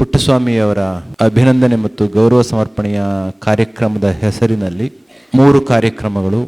ಪುಟ್ಟಸ್ವಾಮಿಯವರ ಅಭಿನಂದನೆ ಮತ್ತು ಗೌರವ ಸಮರ್ಪಣೆಯ ಕಾರ್ಯಕ್ರಮದ ಹೆಸರಿನಲ್ಲಿ ಮೂರು ಕಾರ್ಯಕ್ರಮಗಳು.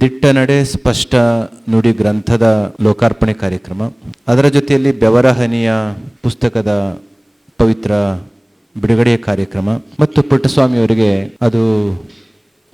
ದಿಟ್ಟ ನಡೆ ಸ್ಪಷ್ಟ ನುಡಿ ಗ್ರಂಥದ ಲೋಕಾರ್ಪಣೆ ಕಾರ್ಯಕ್ರಮ. ಅದರ ಜೊತೆಯಲ್ಲಿ ಬೆವರಹನಿಯ ಪುಸ್ತಕದ ಪವಿತ್ರ ಬಿಡುಗಡೆಯ ಕಾರ್ಯಕ್ರಮ ಮತ್ತು ಪುಟ್ಟಸ್ವಾಮಿಯವರಿಗೆ ಅದು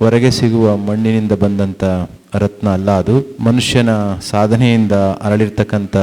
ಹೊರಗೆ ಸಿಗುವ ಮಣ್ಣಿನಿಂದ ಬಂದಂಥ ರತ್ನ ಅಲ್ಲ ಅದು. ಮನುಷ್ಯನ ಸಾಧನೆಯಿಂದ ಅರಳಿರ್ತಕ್ಕಂಥ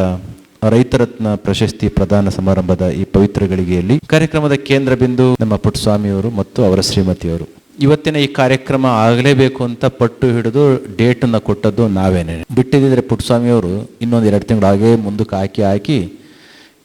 ರೈತರತ್ನ ಪ್ರಶಸ್ತಿ ಪ್ರದಾನ ಸಮಾರಂಭದ ಈ ಪವಿತ್ರ ಗಳಿಗೆಯಲ್ಲಿ ಕಾರ್ಯಕ್ರಮದ ಕೇಂದ್ರ ಬಿಂದು ನಮ್ಮ ಪುಟ್ಟಸ್ವಾಮಿಯವರು ಮತ್ತು ಅವರ ಶ್ರೀಮತಿಯವರು. ಇವತ್ತಿನ ಈ ಕಾರ್ಯಕ್ರಮ ಆಗಲೇಬೇಕು ಅಂತ ಪಟ್ಟು ಹಿಡಿದು ಡೇಟನ್ನು ಕೊಟ್ಟದ್ದು ನಾವೇನೆ. ಬಿಟ್ಟಿದ್ದರೆ ಪುಟ್ಟಸ್ವಾಮಿಯವರು ಇನ್ನೊಂದು ಎರಡು ತಿಂಗಳು ಹಾಗೇ ಮುಂದಕ್ಕೆ ಹಾಕಿ ಹಾಕಿ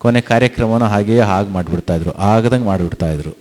ಕೊನೆ ಕಾರ್ಯಕ್ರಮನ ಹಾಗೆಯೇ ಹಾಗೆ ಮಾಡಿಬಿಡ್ತಾ ಇದ್ರು. ಆಗದಂಗೆ ಮಾಡಿಬಿಡ್ತಾ ಇದ್ರು.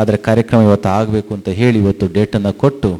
ಆದರೆ ಕಾರ್ಯಕ್ರಮ ಇವತ್ತು ಆಗಬೇಕು ಅಂತ ಹೇಳಿ ಇವತ್ತು ಡೇಟನ್ನು ಕೊಟ್ಟು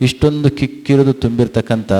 ಇಷ್ಟೊಂದು ಕಿಕ್ಕಿರಿದು ತುಂಬಿರ್ತಕ್ಕಂಥ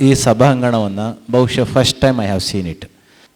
ಈ ಸಭಾಂಗಣವನ್ನು ಬಹುಶಃ first time I have seen it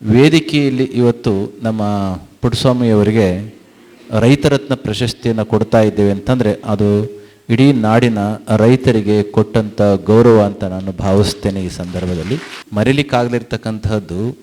ವೇದಿಕೆಯಲ್ಲಿ ಇವತ್ತು ನಮ್ಮ ಪುಟ್ಟಸ್ವಾಮಿಯವರಿಗೆ ರೈತರತ್ನ ಪ್ರಶಸ್ತಿಯನ್ನು ಕೊಡ್ತಾ ಇದ್ದೇವೆ ಅಂತಂದರೆ ಅದು ಇಡೀ ನಾಡಿನ ರೈತರಿಗೆ ಕೊಟ್ಟಂಥ ಗೌರವ ಅಂತ ನಾನು ಭಾವಿಸ್ತೇನೆ ಈ ಸಂದರ್ಭದಲ್ಲಿ. ಮರೀಲಿಕ್ಕಾಗಲಿರ್ತಕ್ಕಂತಹದ್ದು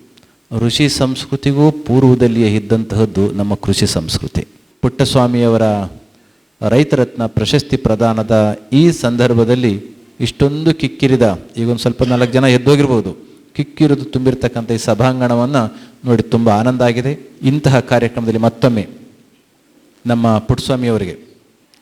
ಋಷಿ ಸಂಸ್ಕೃತಿಗೂ ಪೂರ್ವದಲ್ಲಿಯೇ ಇದ್ದಂತಹದ್ದು ನಮ್ಮ ಕೃಷಿ ಸಂಸ್ಕೃತಿ. ಪುಟ್ಟಸ್ವಾಮಿಯವರ ರೈತರತ್ನ ಪ್ರಶಸ್ತಿ ಪ್ರದಾನದ ಈ ಸಂದರ್ಭದಲ್ಲಿ ಇಷ್ಟೊಂದು ಕಿಕ್ಕಿರಿದ, ಈಗ ಒಂದು ಸ್ವಲ್ಪ ನಾಲ್ಕು ಜನ ಎದ್ದೋಗಿರ್ಬೋದು. ಕಿಕ್ಕಿರಿದು ತುಂಬಿರ್ತಕ್ಕಂಥ ಈ ಸಭಾಂಗಣವನ್ನು ನೋಡಿ ತುಂಬ ಆನಂದ ಆಗಿದೆ. ಇಂತಹ ಕಾರ್ಯಕ್ರಮದಲ್ಲಿ ಮತ್ತೊಮ್ಮೆ ನಮ್ಮ ಪುಟ್ಟಸ್ವಾಮಿಯವರಿಗೆ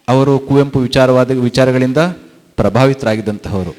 ಅವರು ಕುವೆಂಪು ವಿಚಾರವಾದ ವಿಚಾರಗಳಿಂದ ಪ್ರಭಾವಿತರಾಗಿದ್ದಂತಹವರು.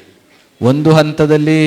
ಒಂದು ಹಂತದಲ್ಲಿ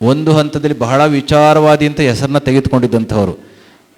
ಒಂದು ಹಂತದಲ್ಲಿ ಬಹಳ ವಿಚಾರವಾದಿ ಅಂತ ಹೆಸರನ್ನ ತೆಗೆದುಕೊಂಡಿದ್ದಂಥವರು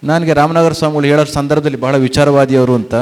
ನನಗೆ ರಾಮನಗರ ಸ್ವಾಮಿಗಳು ಹೇಳೋ ಸಂದರ್ಭದಲ್ಲಿ ಬಹಳ ವಿಚಾರವಾದಿಯವರು ಅಂತ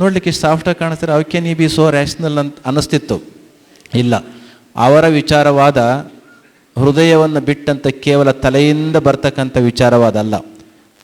ನೋಡಲಿಕ್ಕೆ ಸಾಫ್ಟಾಗಿ ಕಾಣಿಸ್ತಾರೆ ಅವಕ್ಕೆ ನೀ ಬಿ ಸೋ ರ್ಯಾಷನಲ್ ಅಂತ ಅನ್ನಿಸ್ತಿತ್ತು ಇಲ್ಲ. ಅವರ ವಿಚಾರವಾದ ಹೃದಯವನ್ನು ಬಿಟ್ಟಂತ ಕೇವಲ ತಲೆಯಿಂದ ಬರ್ತಕ್ಕಂಥ ವಿಚಾರವಾದ ಅಲ್ಲ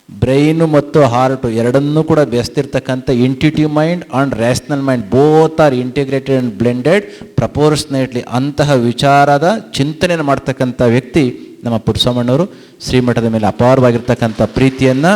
ಬ್ರೈನು ಮತ್ತು ಹಾರ್ಟು ಎರಡನ್ನೂ ಕೂಡ ಬೆಸ್ತಿರ್ತಕ್ಕಂಥ intuitive mind and rational mind both are integrated and blended proportionately ಅಂತಹ ವಿಚಾರದ ಚಿಂತನೆಯನ್ನು ಮಾಡ್ತಕ್ಕಂಥ ವ್ಯಕ್ತಿ ನಮ್ಮ ಪುಟ್ಸಮ್ಮಣ್ಣವರು ಶ್ರೀಮಠದ ಮೇಲೆ ಅಪಾರವಾಗಿರ್ತಕ್ಕಂಥ ಪ್ರೀತಿಯನ್ನು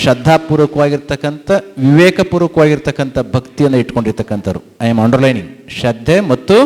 ಶ್ರದ್ಧಾಪೂರ್ವಕವಾಗಿರ್ತಕ್ಕಂಥ, ವಿವೇಕಪೂರ್ವಕವಾಗಿರ್ತಕ್ಕಂಥ ಭಕ್ತಿಯನ್ನು ಇಟ್ಕೊಂಡಿರ್ತಕ್ಕಂಥವ್ರು. ಐ ಆಮ್ ಅಂಡರ್ಲೈನಿಂಗ್ ಶ್ರದ್ಧೆ ಮತ್ತು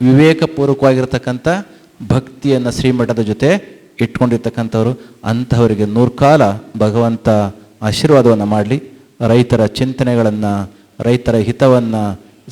ವಿವೇಕಪೂರ್ವಕವಾಗಿರ್ತಕ್ಕಂಥ ಭಕ್ತಿಯನ್ನು ಶ್ರೀಮಠದ ಜೊತೆ ಇಟ್ಕೊಂಡಿರ್ತಕ್ಕಂಥವ್ರು. ಅಂತಹವರಿಗೆ ನೂರ್ಕಾಲ ಭಗವಂತ ಆಶೀರ್ವಾದವನ್ನು ಮಾಡಲಿ. ರೈತರ ಚಿಂತನೆಗಳನ್ನು, ರೈತರ ಹಿತವನ್ನು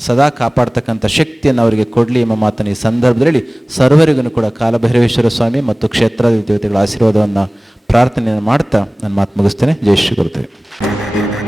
ಸದಾ ಕಾಪಾಡ್ತಕ್ಕಂಥ ಶಕ್ತಿಯನ್ನು ಅವರಿಗೆ ಕೊಡಲಿ ಎಂಬ ಮಾತನ್ನು ಈ ಸಂದರ್ಭದಲ್ಲಿ ಸರ್ವರಿಗೂ ಕೂಡ ಕಾಲಭೈರವೇಶ್ವರ ಸ್ವಾಮಿ ಮತ್ತು ಕ್ಷೇತ್ರಾದಿ ದೇವತೆಗಳ ಆಶೀರ್ವಾದವನ್ನು ಪ್ರಾರ್ಥನೆಯನ್ನು ಮಾಡ್ತಾ ನನ್ನ ಮಾತು ಮುಗಿಸ್ತೇನೆ. ಜೈ ಶ್ರೀ ಗುರುದೇವ್.